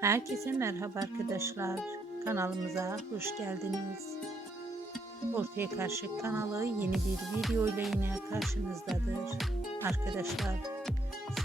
Herkese merhaba arkadaşlar. Kanalımıza hoş geldiniz. Ortaya Karşı kanalı yeni bir video ile yine karşınızdadır. Arkadaşlar,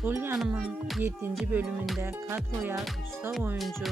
Sol Yanım'ın 7. bölümünde kadroya usta oyuncu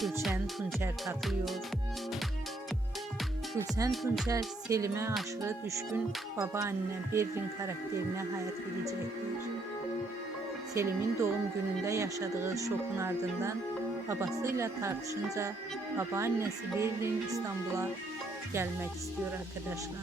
Gülşen Tunçer katılıyor. Gülşen Tunçer, Selim'e aşırı düşkün babaanne Berrin karakterine hayat verecektir. Selim'in doğum gününde yaşadığı şokun ardından babasıyla tartışınca babaannesi Berrin İstanbul'a gelmek istiyor arkadaşlar.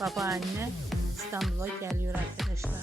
Babaanne İstanbul'a geliyor arkadaşlar.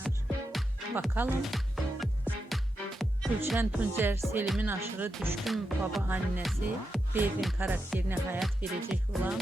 Bakalım Gülşen Tuncer Selim'in aşırı düşkün babaannesi Berrin karakterine hayat verecek olan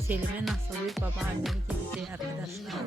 Selim'e nasıl bir babaanne gidecek arkadaşlar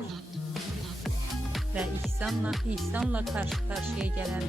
ve İhsan'la İhsan'la karşı karşıya gelen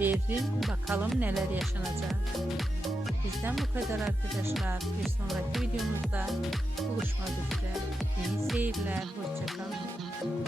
Berrin bakalım neler yaşanacak. Bizden bu kadar arkadaşlar. Bir sonraki videomuzda buluşmak üzere. İyi seyirler. Hoşçakalın.